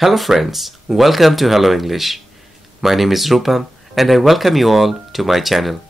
Hello friends, welcome to Hello English. My name is Rupam and I welcome you all to my channel.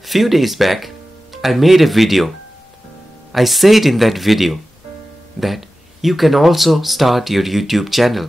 Few days back, I made a video. I said in that video that you can also start your YouTube channel.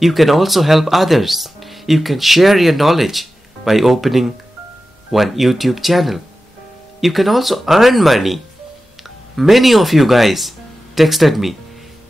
You can also help others. You can share your knowledge by opening one YouTube channel. You can also earn money. Many of you guys texted me,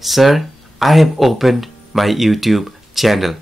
Sir, I have opened my YouTube channel.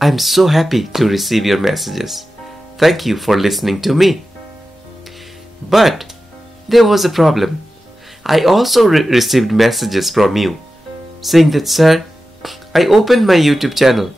I'm so happy to receive your messages. Thank you for listening to me. But there was a problem. I also re- received messages from you saying that, Sir, I opened my YouTube channel,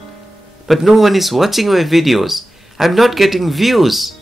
but no one is watching my videos. I'm not getting views.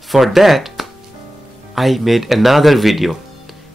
For that, I made another video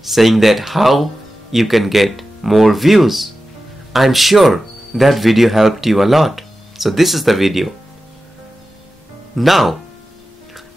saying that how you can get more views. I'm sure that video helped you a lot. So this is the video. Now,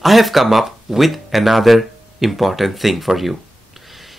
I have come up with another important thing for you.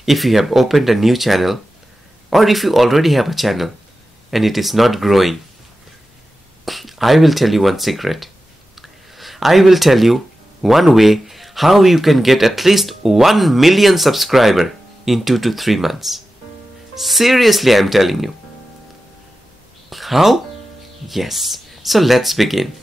If you have opened a new channel or if you already have a channel and it is not growing, I will tell you one secret. I will tell you one way how you can get at least 1 million subscriber in 2 to 3 months. Seriously, I'm telling you. How? Yes. So let's begin.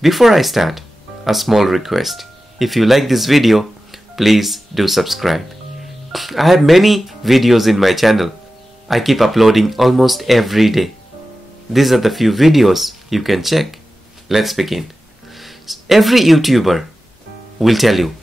Before I start, a small request. If you like this video, please do subscribe. I have many videos in my channel. I keep uploading almost every day. These are the few videos you can check. Let's begin. Every YouTuber will tell you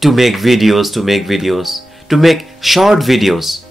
to make videos, to make videos, to make short videos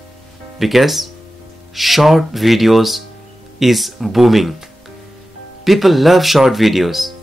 because short videos is booming. People love short videos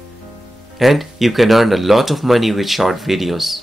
and you can earn a lot of money with short videos.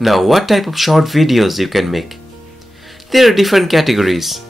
Now, what type of short videos you can make? There are different categories.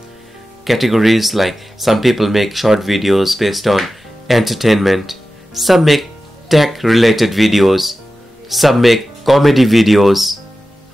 Categories like some people make short videos based on entertainment, some make tech related videos, some make comedy videos,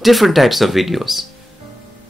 different types of videos.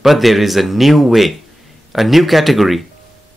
But there is a new way, a new category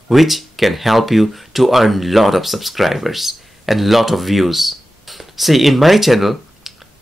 which can help you to earn lot of subscribers and lot of views. See in my channel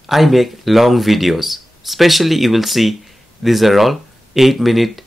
I make long videos. Especially you will see these are all 8 minute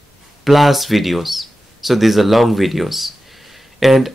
plus videos. So these are long videos. And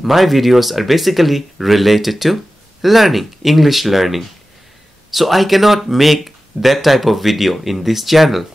my videos are basically related to learning, English learning. So I cannot make that type of video in this channel.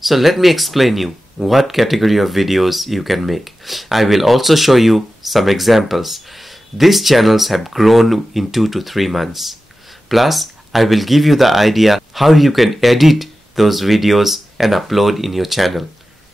So let me explain you what category of videos you can make. I will also show you some examples. These channels have grown in 2 to 3 months. Plus, I will give you the idea how you can edit those videos and upload in your channel.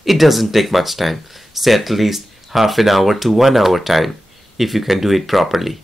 It doesn't take much time, say at least half an hour to one hour time if you can do it properly.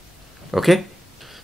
Okay?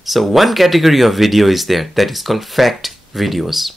So one category of video is there that is called fact videos.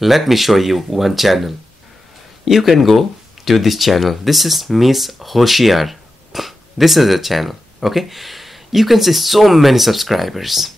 Let me show you one channel. You can go to this channel. This is Miss Hoshiar. This is a channel. Okay? You can see so many subscribers.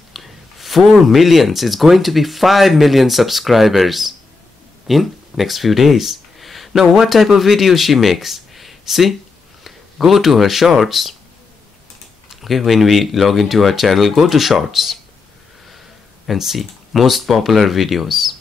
4 millions. It's going to be 5 million subscribers in next few days. Now what type of video she makes? See? Go to her shorts okay when we log into our channel go to shorts and see most popular videos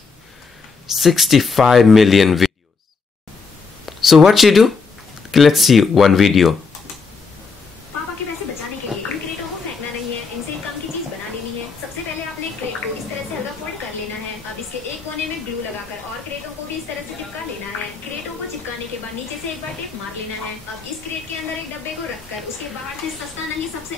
65 million videos so what you do? Let's see one video.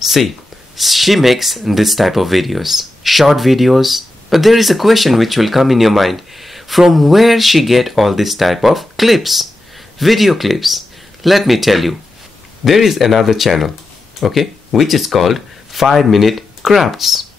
See, she makes this type of videos, short videos. But there is a question which will come in your mind from where she get all this type of clips video clips? Let me tell you. There is another channel okay which is called 5 minute crafts.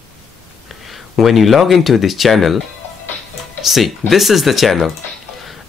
When you log into this channel see this is the channel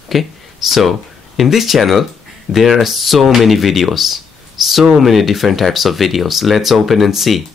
okay? So in this channel there are so many videos so many different types of videos. Let's open and see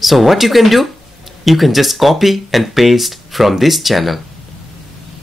So what you can do? You can just copy and paste from this channel.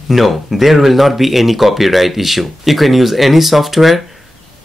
No, there will not be any copyright issue. You can use any software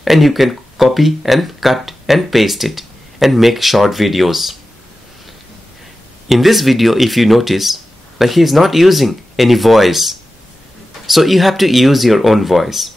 and you can copy and cut and paste it and make short videos. In this video, if you notice, like he is not using any voice. So you have to use your own voice.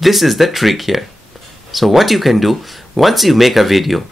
This is the trick here. So what you can do, once you make a video,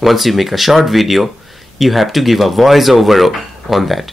once you make a short video, you have to give a voice over on that.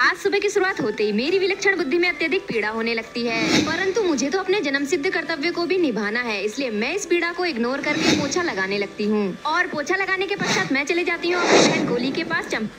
आज सुबह की शुरुआत होते ही मेरी विलक्षण बुद्धि में अत्यधिक पीड़ा होने लगती है परंतु मुझे तो अपने जन्म सिद्ध कर्तव्य को भी निभाना है इसलिए मैं इस पीड़ा को इग्नोर करके पोछा लगाने लगती हूँ और पोछा लगाने के पश्चात मैं चले जाती हूँ अपनी बहन गोली के पास चंप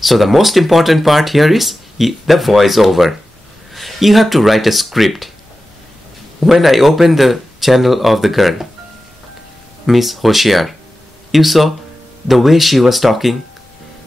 So the most important part here is the voiceover. You have to write a script. When I opened the channel of the girl, Miss Hoshiar, you saw the way she was talking.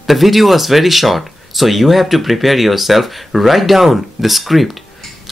The video was very short, so you have to prepare yourself, write down the script,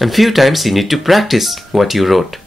and few times you need to practice what you wrote.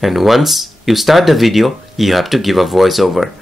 And once you start the video, you have to give a voiceover.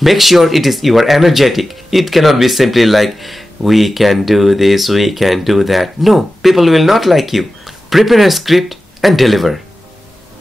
Make sure it is you are energetic. It cannot be simply like we can do this, we can do that. No, people will not like you. Prepare a script and deliver.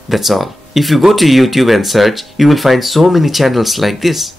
That's all. If you go to YouTube and search, you will find so many channels like this.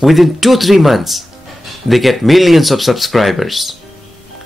Within 2-3 months, they get millions of subscribers.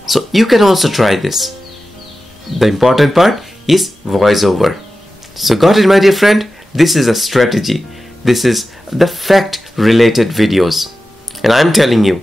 So you can also try this. The important part is voiceover. So got it my dear friend? This is a strategy. This is the fact related videos. And I'm telling you,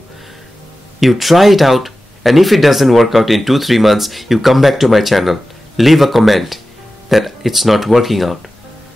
you try it out and if it doesn't work out in 2-3 months, you come back to my channel. Leave a comment that it's not working out.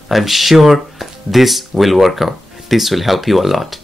I'm sure this will work out. This will help you a lot.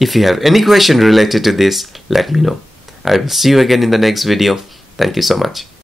If you have any question related to this, let me know. I will see you again in the next video. Thank you so much.